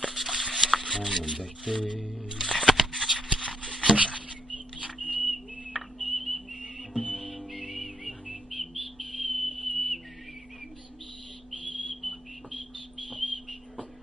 61.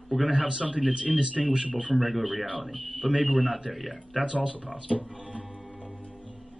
We're gonna have something that's indistinguishable from regular reality, but maybe we're not there yet. That's also possible.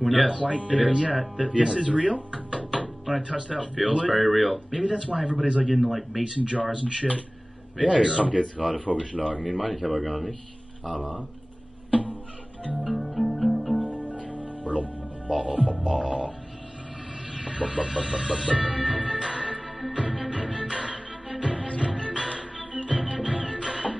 We're not Yes, quite it there is. yet. That Yes. this is real. When I touched that Feels wood, very real. maybe that's why everybody's like into like mason jars and shit. Der Maybe kommt jetzt gerade vorgeschlagen, den meine ich aber gar nicht. Aber.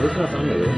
Wo ist das andere?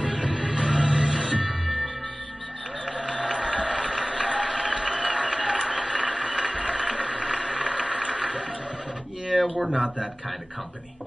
Yeah, we're not that kind of company.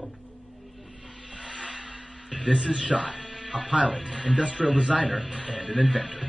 This is Shai, a pilot, industrial designer, and an inventor.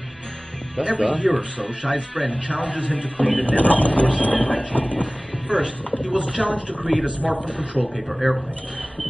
Das Every year or so, Shai's friend challenges him to create a never-before-seen invention. First, he was challenged to create a smartphone control paper airplane.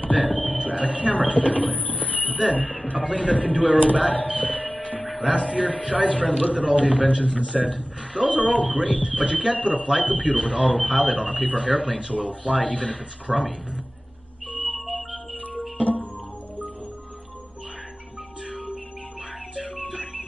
Then, to add a camera to the airplane. Then, a plane that can do aerobatics. Last year, Shai's friend looked at all the inventions and said, Those are all great, but you can't put a flight computer with autopilot on a paper airplane so it'll fly even if it's crummy.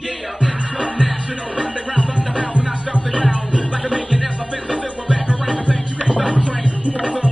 Yeah, international, underground, underground, when I stop the ground. Like a the silver back around the things you can't stop the train. Who wants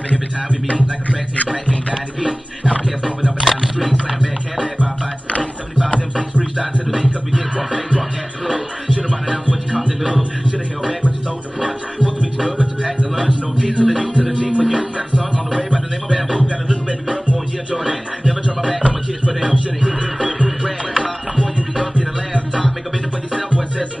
Big every time we meet. Like a track team, track ain't dying to get. Outcast moving up and down the street. Slam bad cat, bad by five. 75 MCs freestyle to the beat, cause we get drunk, they drunk the club. Should've bought it out what you caught the love. Should've held back, but you sold the punch. Supposed to be good, but you packed the lunch. No G to the U to the G for you. Got a son on the way by the name of Bamboo. Got a little baby girl, four year Jordan. Never turn my back on my kids for them. Should've hit it, hit it, grand top. Before you be up, a laptop. Make a minute for yourself, boy, set some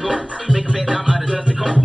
goals. Make a bed down out of dust and cold.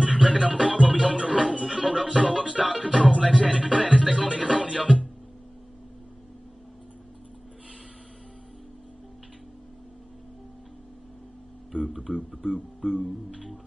Boo, boo, boo, boo, boo, boo.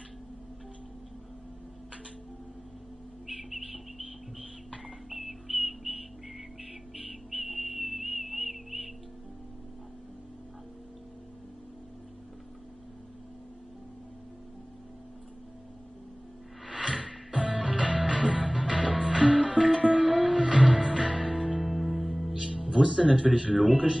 Wusste natürlich logisch,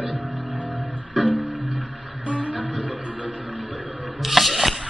Gracias.